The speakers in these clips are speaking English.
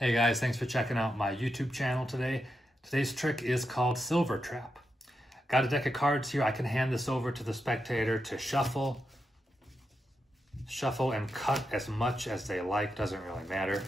Hey guys, thanks for checking out my YouTube channel today. Today's trick is called Silver Trap. Got a deck of cards here. I can hand this over to the spectator to shuffle. Shuffle and cut as much as they like, doesn't really matter.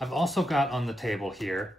I've also got on the table here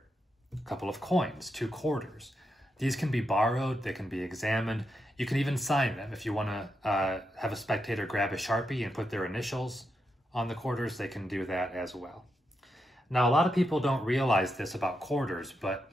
a couple of coins, two quarters. These can be borrowed, they can be examined. You can even sign them if you want to uh, have a spectator grab a Sharpie and put their initials on the quarters, they can do that as well. Now, a lot of people don't realize this about quarters, but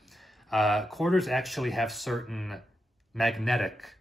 uh, quarters actually have certain magnetic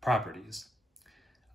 properties,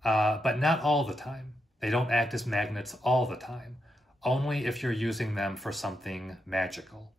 uh, but not all the time. They don't act as magnets all the time, only if you're using them for something magical.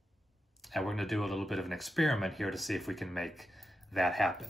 And we're going to do a little bit of an experiment here to see if we can make that happen.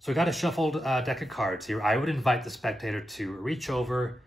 So we got a shuffled uh, deck of cards here. I would invite the spectator to reach over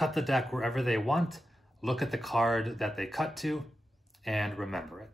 cut the deck wherever they want, look at the card that they cut to, and remember it.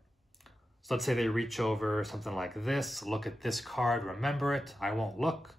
So let's say they reach over something like this, look at this card, remember it, I won't look,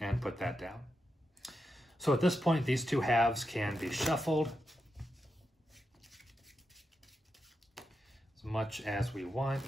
and put that down. So at this point, these two halves can be shuffled as much as we want,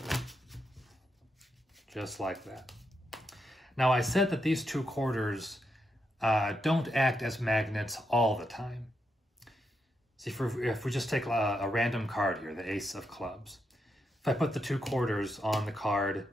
just like that. Now I said that these two quarters uh, don't act as magnets all the time. See, for, if we just take a, a random card here, the ace of clubs, if I put the two quarters on the card,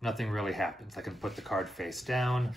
nothing really happens. I can put the card face down.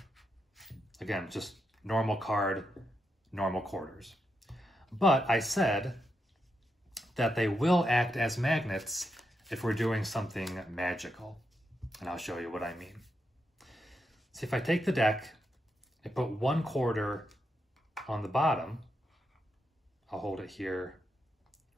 Again, just normal card, normal quarters. But I said that they will act as magnets if we're doing something magical. And I'll show you what I mean. So if I take the deck, I put one quarter on the bottom, I'll hold it here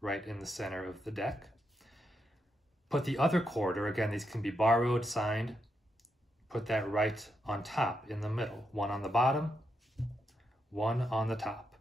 right in the center of the deck. Put the other quarter, again, these can be borrowed, signed, put that right on top in the middle. One on the bottom, one on the top.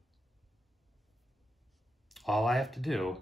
All I have to do,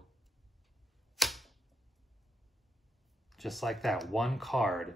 just like that, one card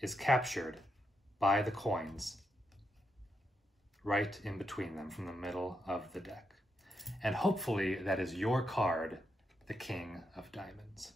is captured by the coins right in between them from the middle of the deck. And hopefully that is your card, the King of Diamonds.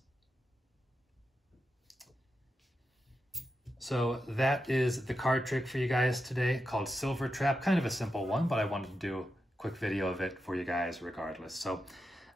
So that is the card trick for you guys today called Silver Trap. Kind of a simple one, but I wanted to do a quick video of it for you guys regardless. So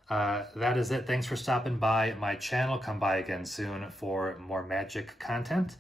uh, that is it. Thanks for stopping by my channel. Come by again soon for more magic content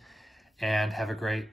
and have a great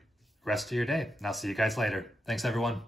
rest of your day. And I'll see you guys later. Thanks, everyone.